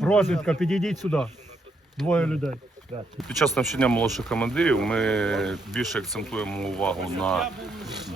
Розвідка, підійдіть сюди. Двоє людей. Під час навчання молодших командирів ми більше акцентуємо увагу на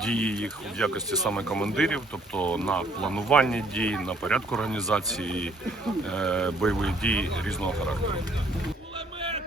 дії їх в якості саме командирів, тобто на плануванні дій, на порядку організації е, бойових дій різного характеру.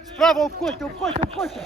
Справа обходьте, обходьте, обходьте.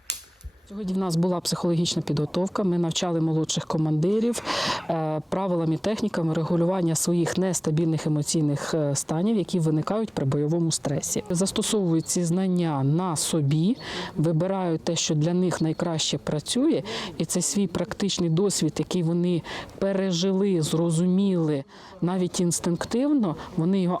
Сьогодні в нас була психологічна підготовка. Ми навчали молодших командирів е, правилам і техніками регулювання своїх нестабільних емоційних е, станів, які виникають при бойовому стресі. Застосовують ці знання на собі, вибирають те, що для них найкраще працює, і це свій практичний досвід, який вони пережили, зрозуміли навіть інстинктивно, вони його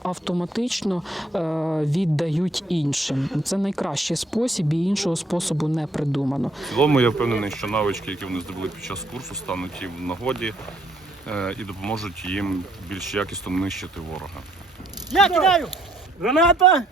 автоматично е, віддають іншим. Це найкращий спосіб, і іншого способу не придумано. В цілому я впевнений, що навички, які вони здобули під час курсу, стануть їм в нагоді е, і допоможуть їм більш якісно нищити ворога. Я кидаю! Граната!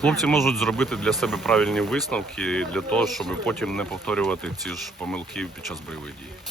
Хлопці можуть зробити для себе правильні висновки для того, щоб потім не повторювати ці ж помилки під час бойових дій.